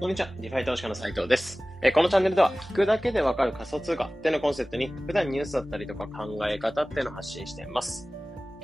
こんにちは。 DeFi 投資家の斉藤です。えこのチャンネルでは、聞くだけでわかる仮想通貨っていうのコンセプトに、普段ニュースだったりとか考え方っていうのを発信しています。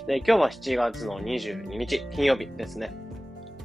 で、今日は7月の22日、金曜日ですね。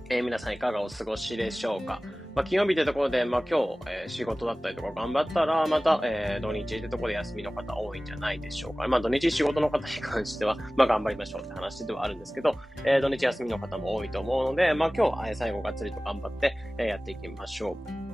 えー、皆さんいかがお過ごしでしょうか？まあ、金曜日ってところで、まあ、今日、えー、仕事だったりとか頑張ったら、また、えー、土日ってところで休みの方多いんじゃないでしょうか。まあ、土日仕事の方に関しては、まあ、頑張りましょうって話ではあるんですけど、えー、土日休みの方も多いと思うので、まあ、今日は最後がっつりと頑張って、えー、やっていきましょう。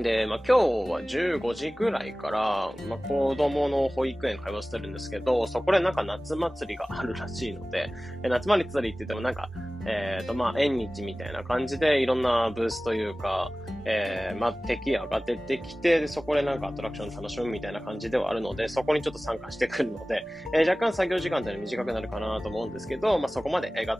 で、まあ、今日は15時ぐらいから、まあ、子供の保育園通わせてるんですけど、そこでなんか夏祭りがあるらしいので、夏祭りって言ってもなんか、えっ、ー、と、まあ、縁日みたいな感じで、いろんなブースというか、えー、まあ、敵屋が出てきて、で、そこでなんかアトラクション楽しむみたいな感じではあるので、そこにちょっと参加してくるので、えー、若干作業時間っていうのは短くなるかなと思うんですけど、まあ、そこまで、えー、がっ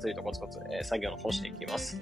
つりとコツコツ、えー、作業の方していきます。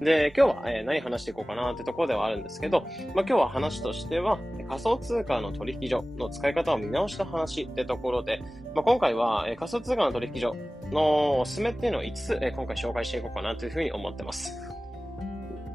で、今日は、えー、何話していこうかなってところではあるんですけど、まあ、今日は話としては、仮想通貨の取引所の使い方を見直した話ってところで、まあ、今回は、えー、仮想通貨の取引所のおすすめっていうのを5つ、えー、今回紹介していこうかなというふうに思ってます。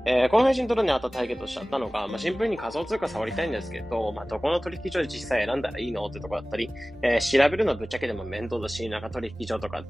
えー、この配信撮るにあったターゲットしちゃったのが、まあ、シンプルに仮想通貨触りたいんですけど、まあ、どこの取引所で実際選んだらいいのってとこだったり、えー、調べるのぶっちゃけでも面倒だし、なんか取引所とか、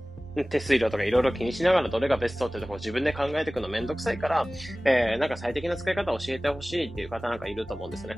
手数料とかいろいろ気にしながらどれがベストってとこ自分で考えていくのめんどくさいから、えー、なんか最適な使い方を教えてほしいっていう方なんかいると思うんですね。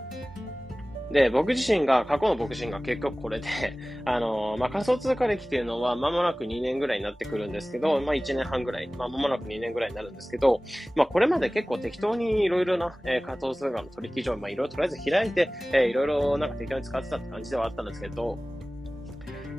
で、僕自身が、過去の僕自身が結局これで、あの、まあ、仮想通貨歴っていうのは間もなく2年ぐらいになってくるんですけど、まあ、1年半ぐらい、まあ、間もなく2年ぐらいになるんですけど、まあ、これまで結構適当にいろいろな、えー、仮想通貨の取引所、まあ、いろいろとりあえず開いて、えー、いろいろなんか適当に使ってたって感じではあったんですけど、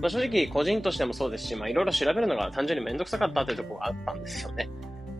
まあ、正直個人としてもそうですし、まあ、いろいろ調べるのが単純にめんどくさかったっていうところがあったんですよね。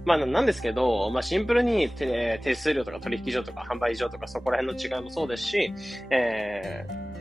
まあ、なんですけど、まあ、シンプルに手手数料とか取引所とか販売所とかそこら辺の違いもそうですし、えー、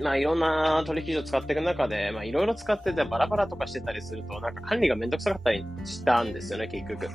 まあ、いろんな取引所使っていく中で、まあ、いろいろ使っててバラバラとかしてたりすると、なんか管理がめんどくさかったりしたんですよね、結局。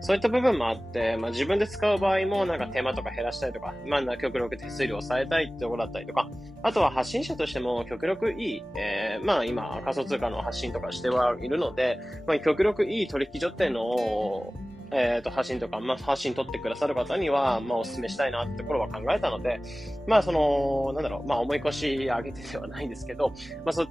そういった部分もあって、まあ、自分で使う場合もなんか手間とか減らしたりとか、まあ、極力手数料を抑えたいってところだったりとか、あとは発信者としても極力いい、えー、まあ今仮想通貨の発信とかしてはいるので、まあ、極力いい取引所っていうのをえっ、ー、と、発信とか、まあ、発信取ってくださる方には、まあ、お勧めしたいなってところは考えたので、まあ、その、なんだろう、まあ、思い越し上げてではないんですけど、まあ、そういっ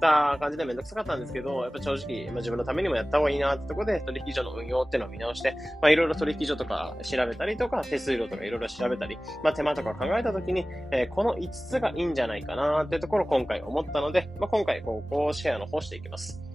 た感じでめんどくさかったんですけど、やっぱ正直、まあ、自分のためにもやった方がいいなってところで、取引所の運用っていうのを見直して、まあ、いろいろ取引所とか調べたりとか、手数料とかいろいろ調べたり、まあ、手間とか考えたときに、えー、この5つがいいんじゃないかなってところ今回思ったので、まあ、今回、ここをシェアの方していきます。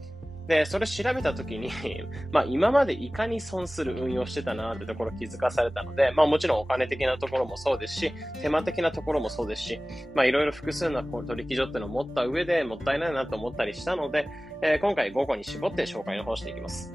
で、それ調べたときに まあ今までいかに損する運用してたなってところ気づかされたので、まあもちろんお金的なところもそうですし、手間的なところもそうですし、まあいろいろ複数の取引所っていうのを持った上でもったいないなと思ったりしたので、えー、今回5個に絞って紹介の方していきます。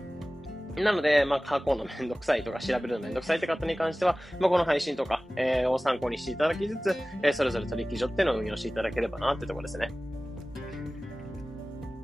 なので、まあ、過去のめんどくさいとか調べるのめんどくさいって方に関しては、まあ、この配信とか、えー、を参考にしていただきつつ、えー、それぞれ取引所っていうのを運用していただければなってところですね。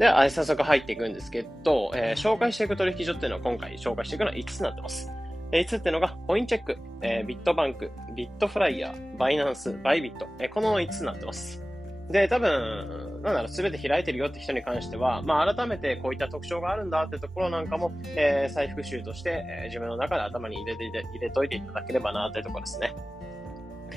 で、早速入っていくんですけど、えー、紹介していく取引所っていうのは今回紹介していくのは5つになってます。5つっていうのが、コインチェック、えー、ビットバンク、ビットフライヤー、バイナンス、バイビット、えー、この5つになってます。で、多分、なんだろう、すべて開いてるよって人に関しては、まあ、改めてこういった特徴があるんだってところなんかも、えー、再復習として、えー、自分の中で頭に入れて入れといていただければなってところですね。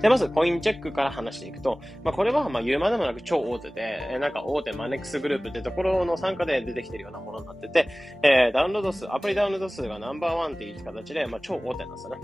で、まずコインチェックから話していくと、まあ、これはまあ言うまでもなく超大手で、なんか大手マネックスグループってところの参加で出てきてるようなものになってて、えー、ダウンロード数、アプリダウンロード数がナンバーワンっていう形で、まあ、超大手なんですよね。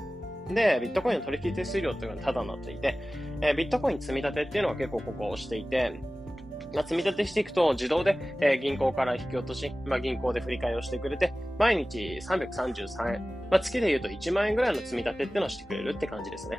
で、ビットコインの取引手数料っていうのがタダになっていて、えー、ビットコイン積み立てっていうのは結構ここを押していて、まあ、積み立てしていくと自動で、えー、銀行から引き落とし、まあ、銀行で振り替えをしてくれて、毎日333円、まあ、月で言うと1万円ぐらいの積み立てっていうのをしてくれるって感じですね。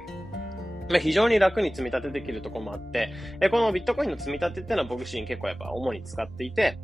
ま、非常に楽に積み立てできるとこもあって、えこのビットコインの積み立てっていうのは僕自身結構やっぱ主に使っていて、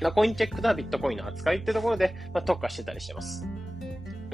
ま、コインチェックとはビットコインの扱いってところで、ま、特化してたりしてます。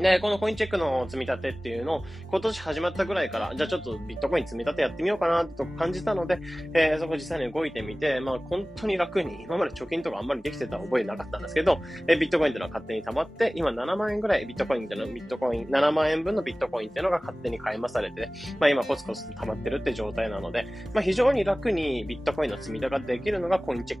で、このコインチェックの積み立てっていうのを今年始まったぐらいから、じゃあちょっとビットコイン積み立てやってみようかなと感じたので、えー、そこ実際に動いてみて、まあ本当に楽に、今まで貯金とかあんまりできてた覚えなかったんですけど、えー、ビットコインっていうのは勝手に溜まって、今7万円ぐらいビットコインっていうの、ビットコイン、7万円分のビットコインっていうのが勝手に買い増されて、まあ今コツコツ溜まってるって状態なので、まあ非常に楽にビットコインの積み立てができるのがコインチェッ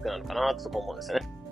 クなのかなと思うんですよね。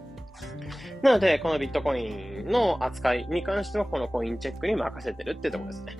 なので、このビットコインの扱いに関しては、このコインチェックに任せてるってところですね。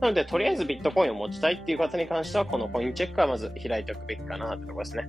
なので、とりあえずビットコインを持ちたいっていう方に関しては、このコインチェックはまず開いておくべきかなってところですね。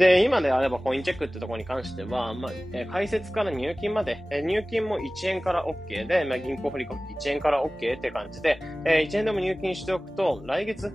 で、今であればコインチェックってところに関しては、まあ、えー、開設から入金まで、えー、入金も1円から OK で、まあ、銀行振込1円から OK って感じで、えー、1円でも入金しておくと、来月、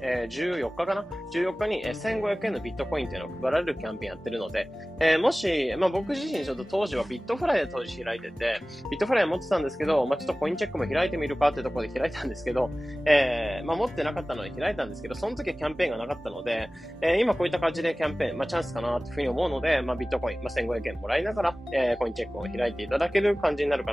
えー、14日かな ?14 日に、1500円のビットコインっていうのを配られるキャンペーンやってるので、えー、もし、まあ、僕自身ちょっと当時はビットフライで当時開いてて、ビットフライ持ってたんですけど、まあ、ちょっとコインチェックも開いてみるかっていうところで開いたんですけど、えー、まあ、持ってなかったので開いたんですけど、その時はキャンペーンがなかったので、えー、今こういった感じでキャンペーン、まあ、チャンスかなというふうに思うので、まあ、ビットコイン、まあ、1500円もらいながら、えー、コインチェックを開いていただける感じになるか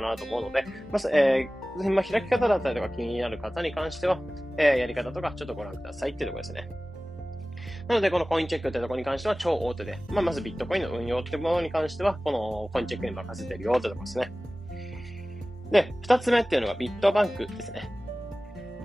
なと思うので、まあ、えー、まあ、開き方だったりとか気になる方に関しては、えー、やり方とかちょっとご覧くださいっていうところですね。なので、このコインチェックってところに関しては超大手で、まあ、まずビットコインの運用ってものに関しては、このコインチェックに任せてるよってところですね。で、二つ目っていうのがビットバンクですね。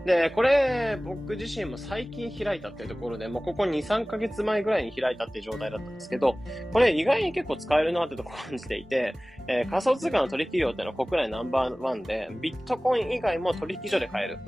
で、これ、僕自身も最近開いたっていうところで、もうここ2、3ヶ月前ぐらいに開いたっていう状態だったんですけど、これ意外に結構使えるなってとこ感じていて、えー、仮想通貨の取引量っていうのは国内ナンバーワンで、ビットコイン以外も取引所で買える。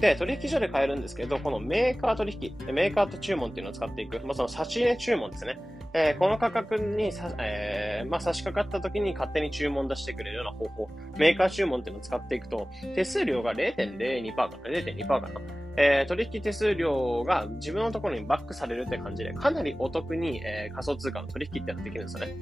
で、取引所で買えるんですけど、このメーカー取引、メーカーと注文っていうのを使っていく、まあ、その差し入れ注文ですね。えー、この価格にさ、えー、まあ、差し掛かった時に勝手に注文出してくれるような方法、メーカー注文っていうのを使っていくと、手数料が0.02%かな、0.2%かな。えー、取引手数料が自分のところにバックされるって感じで、かなりお得に、えー、仮想通貨の取引ってのができるんですよね。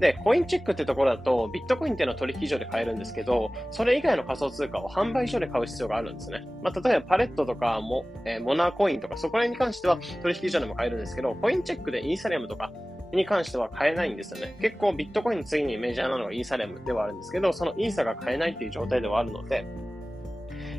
で、コインチェックってところだと、ビットコインっていうのは取引所で買えるんですけど、それ以外の仮想通貨を販売所で買う必要があるんですね。まあ、例えばパレットとかも,、えー、モナーコインとか、そこら辺に関しては取引所でも買えるんですけど、コインチェックでイーサリアムとかに関しては買えないんですよね。結構ビットコインの次にメジャーなのがイーサリアムではあるんですけど、そのイーサが買えないっていう状態ではあるので、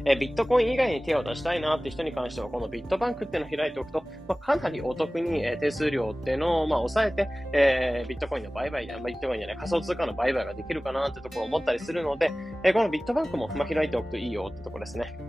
えビットコイン以外に手を出したいなって人に関しては、このビットバンクっていうのを開いておくと、まあ、かなりお得に、え手数料っていうのを、まあ、抑えて、えー、ビットコインの売買、まあ、ビットコインじゃない、仮想通貨の売買ができるかなってところを思ったりするので、えこのビットバンクも、ま、開いておくといいよってところですね。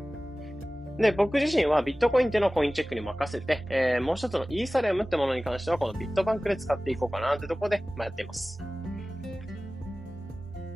で、僕自身はビットコインっていうのをコインチェックに任せて、えー、もう一つのイーサレムってものに関しては、このビットバンクで使っていこうかなってところで、まあ、やっています。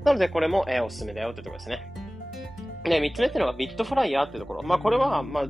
なので、これも、えー、おすすめだよってところですね。で、三つ目っていうのがビットフライヤーっていうところ。まあ、これは、まあ、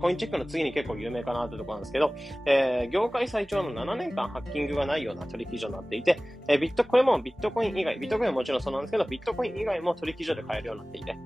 コインチェックの次に結構有名かなってところなんですけど、えー、業界最長の7年間ハッキングがないような取引所になっていて、えー、ビット、これもビットコイン以外、ビットコインはもちろんそうなんですけど、ビットコイン以外も取引所で買えるようになっていて、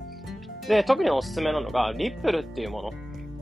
で、特におすすめなのが、リップルっていうもの。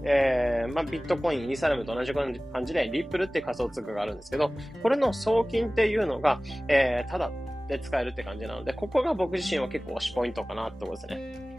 えー、まあ、ビットコイン、イーサレムと同じ感じで、リップルっていう仮想通貨があるんですけど、これの送金っていうのが、えー、ただで使えるって感じなので、ここが僕自身は結構推しポイントかなってころですね。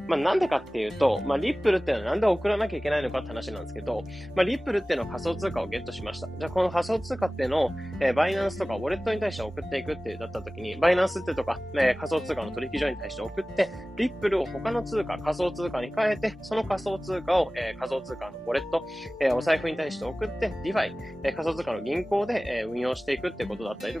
まあ、なんでかっていうと、まあ、リップルっていうのはなんで送らなきゃいけないのかって話なんですけど、まあ、リップルっていうのは仮想通貨をゲットしました。じゃあ、この仮想通貨っていうのを、えー、バイナンスとかウォレットに対して送っていくってだった時に、バイナンスってとか、えー、仮想通貨の取引所に対して送って、リップルを他の通貨、仮想通貨に変えて、その仮想通貨を、えー、仮想通貨のウォレット、えー、お財布に対して送って、ディファイ、えー、仮想通貨の銀行で、えー、運用していくってことだったりと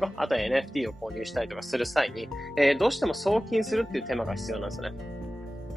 か、あとは NFT を購入したりとかする際に、えー、どうしても送金するっていう手間が必要なんですよね。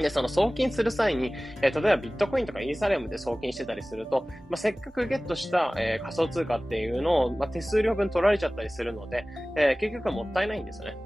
で、その送金する際に、えー、例えばビットコインとかイーサリアムで送金してたりすると、まあ、せっかくゲットした、えー、仮想通貨っていうのを、まあ、手数料分取られちゃったりするので、えー、結局はもったいないんですよね。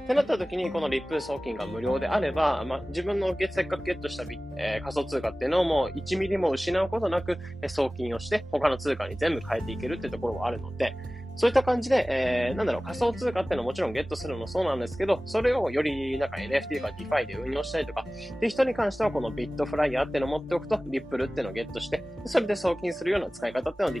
ってなった時に、このリップ送金が無料であれば、まあ、自分のせっかくゲットした、えー、仮想通貨っていうのをもう1ミリも失うことなく、え、送金をして、他の通貨に全部変えていけるっていうところもあるので、そういった感じで、えー、なんだろう、仮想通貨っていうのはもちろんゲットするのもそうなんですけど、それをよりなんか NFT とか DeFi で運用したりとか、っていう人に関してはこのビットフライヤーっていうのを持っておくと、リップルっていうのをゲットして、それで送金するような使い方っていうのはで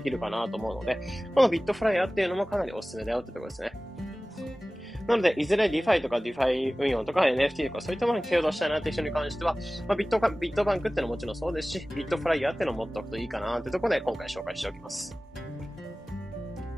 きるかなと思うので、このビットフライヤーっていうのもかなりおすすめだよってところですね。なので、いずれ DeFi とか DeFi 運用とか NFT とかそういったものに手を出したいなって人に関しては、まあ、ビットビットバンクっていうのももちろんそうですし、ビットフライヤーっていうのを持っておくといいかなってところで今回紹介しておきます。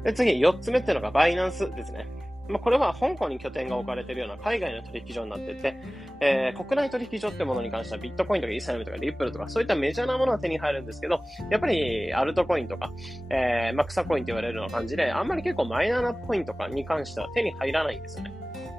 で、次、4つ目っていうのがバイナンスですね。まあ、これは香港に拠点が置かれているような海外の取引所になってて、えー、国内取引所ってものに関してはビットコインとかイーサリアムとかリップルとかそういったメジャーなものは手に入るんですけど、やっぱりアルトコインとか、えー、まあ、草コインって言われるような感じで、あんまり結構マイナーなコインとかに関しては手に入らないんですよね。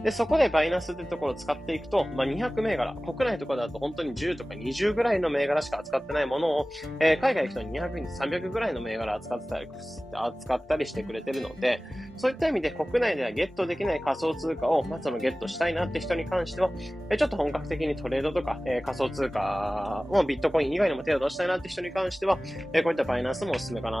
で、そこでバイナンスってところを使っていくと、まあ、200銘柄、国内とかだと本当に10とか20ぐらいの銘柄しか扱ってないものを、えー、海外行くと200に300ぐらいの銘柄扱ってたり、扱ったりしてくれてるので、そういった意味で国内ではゲットできない仮想通貨を、まあ、そのゲットしたいなって人に関しては、えー、ちょっと本格的にトレードとか、えー、仮想通貨をビットコイン以外にも手を出したいなって人に関しては、えー、こういったバイナンスもおすすめかな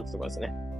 ってところですね。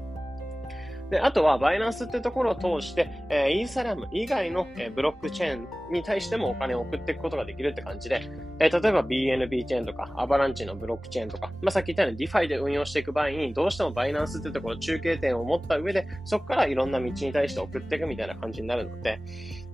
で、あとは、バイナンスってところを通して、えー、イーサラム以外の、えー、ブロックチェーンに対してもお金を送っていくことができるって感じで、えー、例えば BNB チェーンとか、アバランチのブロックチェーンとか、まあ、さっき言ったように DeFi で運用していく場合に、どうしてもバイナンスってところ中継点を持った上で、そこからいろんな道に対して送っていくみたいな感じになるので、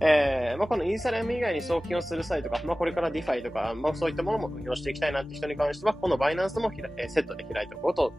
えー、まあ、このイーサラム以外に送金をする際とか、まあ、これから DeFi とか、まあ、そういったものも運用していきたいなって人に関しては、このバイナンスもひら、えー、セットで開いておくこと、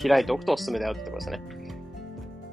開いておくとおすすめだよってところですね。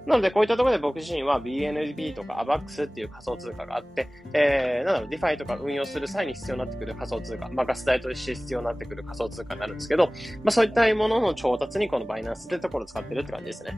なので、こういったところで僕自身は BNB とか ABAX っていう仮想通貨があって、えー、なんだろう、DeFi とか運用する際に必要になってくる仮想通貨、まあ、ガス代として必要になってくる仮想通貨になるんですけど、まあ、そういったものの調達にこのバイナンスってところを使ってるって感じですね。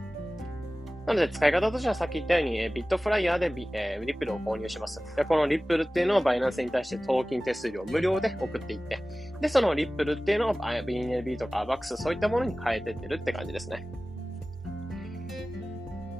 なので、使い方としてはさっき言ったように、えビットフライヤーでビ、えー、リップルを購入します。で、このリップルっていうのをバイナンスに対して当金手数料無料で送っていって、で、そのリップルっていうのを BNB とか ABAX そういったものに変えてってるって感じですね。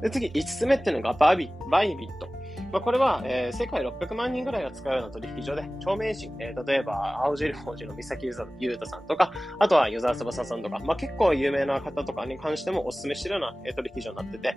で、次、5つ目っていうのがバービバイビット。まあ、これは、えー、世界600万人ぐらいが使うような取引所で、著名人、えー、例えば、青汁王子の三崎優太さんとか、あとは、与沢翼さんとか、まあ、結構有名な方とかに関してもお勧めしてるような、えー、取引所になってて、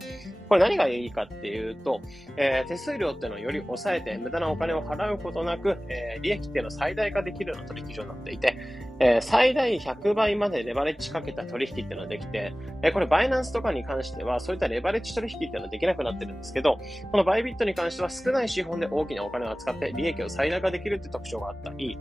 これ何がいいかっていうと、えー、手数料っていうのをより抑えて、無駄なお金を払うことなく、えー、利益っていうのを最大化できるような取引所になっていて、えー、最大100倍までレバレッジかけた取引っていうのができて、えー、これバイナンスとかに関しては、そういったレバレッジ取引っていうのはできなくなってるんですけど、このバイビットに関してはは少ない資本で大きなお金を扱って利益を最大化できるって特徴があったり、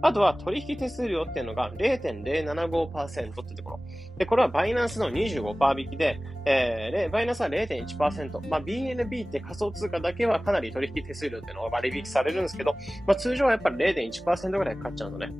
あとは取引手数料っていうのが0.075%ってところ。で、これはバイナンスの25%引きで、えー、バイナンスは0.1%。まあ、BNB って仮想通貨だけはかなり取引手数料っていうのが割引されるんですけど、まあ、通常はやっぱり0.1%ぐらいかかっちゃうのね。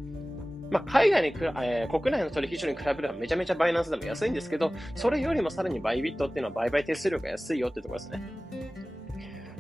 まあ、海外に、えー、国内の取引所に比べればめちゃめちゃバイナンスでも安いんですけど、それよりもさらにバイビットっていうのは売買手数料が安いよってところですね。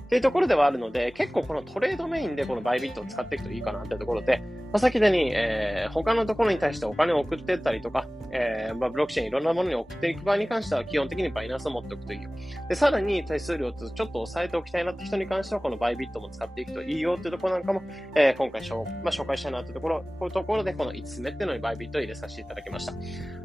っていうところではあるので、結構このトレードメインでこのバイビットを使っていくといいかなっていうところで、まあ、先ほどに、えー、他のところに対してお金を送っていったりとか、えー、まあ、ブロックチェーンいろんなものに送っていく場合に関しては基本的にバイナンスを持っておくといいよ。で、さらに手数料をちょっと抑えておきたいなって人に関してはこのバイビットも使っていくといいよっていうところなんかも、えー、今回紹,、まあ、紹介したいなってところ、こういうところでこの5つ目っていうのにバイビットを入れさせていただきました。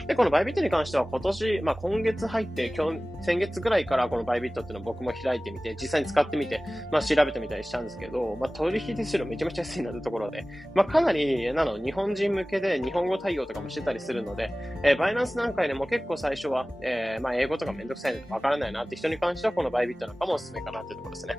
で、このバイビットに関しては今年、まあ、今月入って今日、先月ぐらいからこのバイビットっていうのを僕も開いてみて、実際に使ってみて、まあ、調べてみたりしたんですけど、まあ、取引手数料めちゃめちゃ安いなってところで、まあ、かなり、なの、日本人向けで日本語対応とかもしてたりするので、えー、バイナンス段階でも結構最初は、えー、まあ、英語とかめんどくさいのでわからないなって人に関しては、このバイビットなんかもおすすめかなっていうところですね。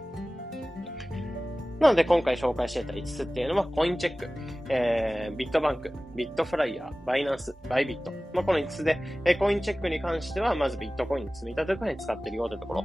なので今回紹介していた5つっていうのは、コインチェック、えー、ビットバンク、ビットフライヤー、バイナンス、バイビット。まあ、この5つで、えー、コインチェックに関しては、まずビットコイン積み立てとかに使ってるよってところ。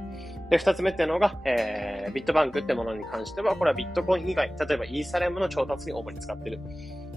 で、2つ目っていうのが、えー、ビットバンクってものに関しては、これはビットコイン以外、例えばイーサリアムの調達に主に使ってる。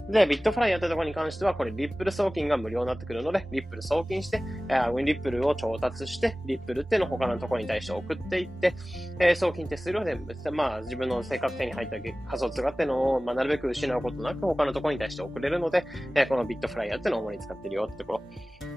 で、ビットフライヤーったところに関しては、これ、リップル送金が無料になってくるので、リップル送金して、えー、ウィンリップルを調達して、リップルっていうのを他のところに対して送っていって、えー、送金手数料で、まあ、自分の生活手に入った仮想通貨っていうのを、まあ、なるべく失うことなく他のところに対して送れるので、えー、このビットフライヤーっていうのを主に使ってるよってところ。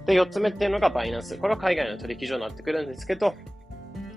で、4つ目っていうのがバイナンス。これは海外の取引所になってくるんですけど、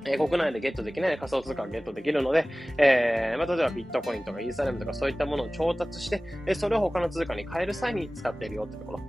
え、国内でゲットできない仮想通貨がゲットできるので、えー、まあ、例えばビットコインとかイーサレムとかそういったものを調達して、えそれを他の通貨に変える際に使っているよってところ。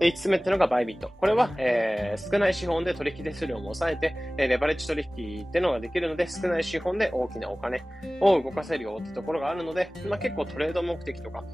で、5つ目っていうのがバイビット。これは、えー、少ない資本で取引手数料も抑えて、えー、レバレッジ取引っていうのができるので、少ない資本で大きなお金を動かせるよってところがあるので、まあ、結構トレード目的とか、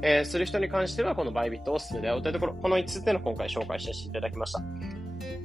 えー、する人に関しては、このバイビットをお勧めだよというところ、この5つっていうのを今回紹介させていただきました。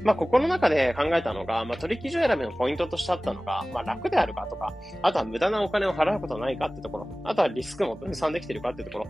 まあ、ここの中で考えたのが、まあ、取引所選びのポイントとしてあったのが、まあ、楽であるかとか、あとは無駄なお金を払うことないかってところ、あとはリスクも分散できているかってところ、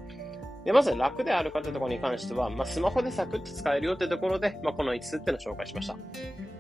で、まず楽であるかというところに関しては、まあ、スマホでサクッと使えるよというところで、まあ、この5つっていうのを紹介しました。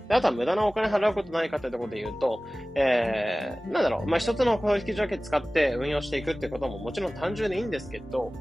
で、あとは無駄なお金払うことないかというところで言うと、えー、なんだろう、まあ、一つの取引条件使って運用していくってことももちろん単純でいいんですけど、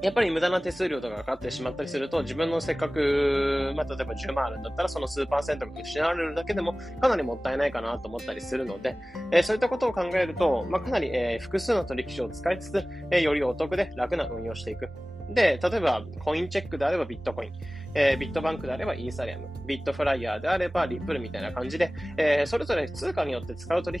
やっぱり無駄な手数料とかかかってしまったりすると、自分のせっかく、まあ、例えば10万あるんだったら、その数パーセントが失われるだけでも、かなりもったいないかなと思ったりするので、えー、そういったことを考えると、まあ、かなり、えー、複数の取引所を使いつつ、えー、よりお得で楽な運用していく。で、例えば、コインチェックであればビットコイン、えー、ビットバンクであればイーサリアム、ビットフライヤーであればリップルみたいな感じで、えー、それぞれ通貨によって使う取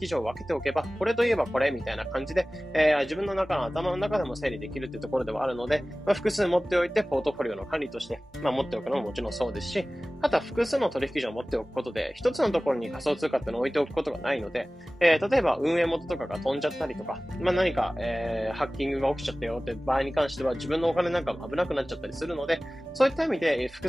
引所を分けておけば、これといえばこれみたいな感じで、えー、自分の中の頭の中でも整理できるっていうところではあるので、まあ、複数持っておいて、ポートフォリオの管理として、まあ、持っておくのももちろんそうですし、あとは複数の取引所を持っておくことで、一つのところに仮想通貨ってのを置いておくことがないので、えー、例えば運営元とかが飛んじゃったりとか、まあ、何か、えー、ハッキングが起きちゃったよって場合に関しては、自分のお金なんかも危なくなっちゃったりするので、そういった意味で、複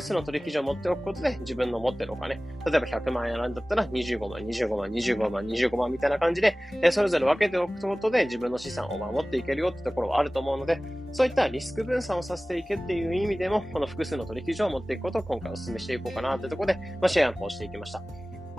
数の取引所を持っておくことで、自分の持ってるお金、例えば100万円なんだったら25万、25万、25万、25万みたいな感じで、えそれぞれ分けておくことで自分の資産を守っていけるよってところはあると思うので、そういったリスク分散をさせていけっていう意味でも、この複数の取引所を持っていくことを今回お勧めしていこうかなってところで、まあ、シェア案をしていきました。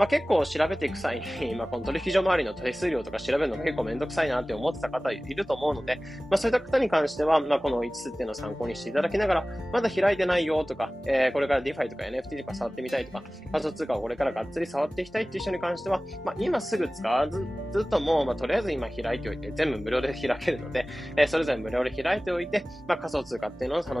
まあ、結構調べていく際に、まあ、この取引所周りの手数料とか調べるの結構めんどくさいなって思ってた方いると思うので、まあ、そういった方に関しては、まあ、この5つっていうのを参考にしていただきながら、まだ開いてないよとか、えー、これから DeFi とか NFT とか触ってみたいとか、仮想通貨をこれからがっつり触っていきたいっていう人に関しては、まあ、今すぐ使わずずっともう、まあ、とりあえず今開いておいて、全部無料で開けるので、えー、それぞれ無料で開いておいて、まあ、仮想通貨っていうのを楽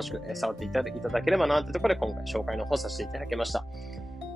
しく触っていただければなってところで今回紹介の方させていただきました。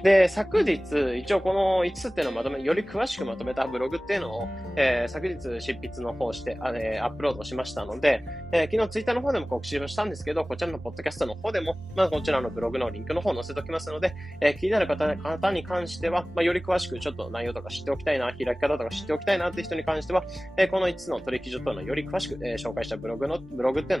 で、昨日、一応この5つっていうのをまとめ、より詳しくまとめたブログっていうのを、えー、昨日執筆の方して、あえ、アップロードしましたので、えー、昨日ツイッターの方でも告知をしたんですけど、こちらのポッドキャストの方でも、まあ、こちらのブログのリンクの方を載せておきますので、えー、気になる方方に関しては、まあ、より詳しくちょっと内容とか知っておきたいな、開き方とか知っておきたいなって人に関しては、えー、この5つの取引所というのをより詳しく、えー、紹介したブログの、ブログっていう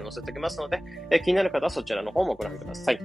のを載せておきますので、えー、気になる方はそちらの方もご覧ください。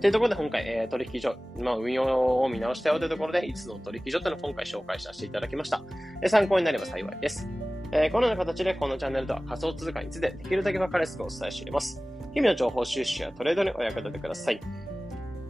というところで今回、えー、取引所、まあ、運用を見直したよというところで、5つの取引所というのを今回紹介させていただきました。参考になれば幸いです。えー、このような形でこのチャンネルでは仮想通貨についてできるだけ分かりやすくお伝えしています。日々の情報収集やトレードにお役立てください。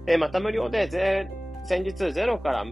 えー、また無料で、先日ゼロから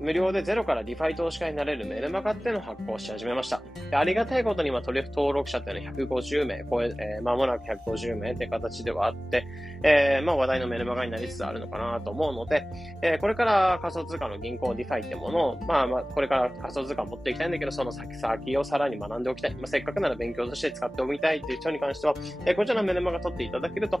無料でゼロからディファイ投資家になれるメルマガっていうのを発行し始めました。でありがたいことに、まあ、トリュフ登録者っていうのは150名超え、えー、間もなく150名って形ではあって、えー、まあ、話題のメルマガになりつつあるのかなと思うので、えー、これから仮想通貨の銀行ディファイってものを、まあ、まあ、これから仮想通貨を持っていきたいんだけど、その先先をさらに学んでおきたい。まあ、せっかくなら勉強として使っておきたいっていう人に関しては、えー、こちらのメルマガ取っていただけると、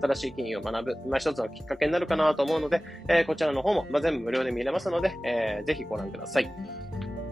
新しい金融を学ぶ、まあ、一つのきっかけになるかなと思うので、えー、こちらの方も、まあ、全部無料で見れますので、えー、ぜひご覧ください。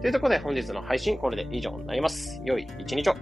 というところで本日の配信これで以上になります。良い一日を。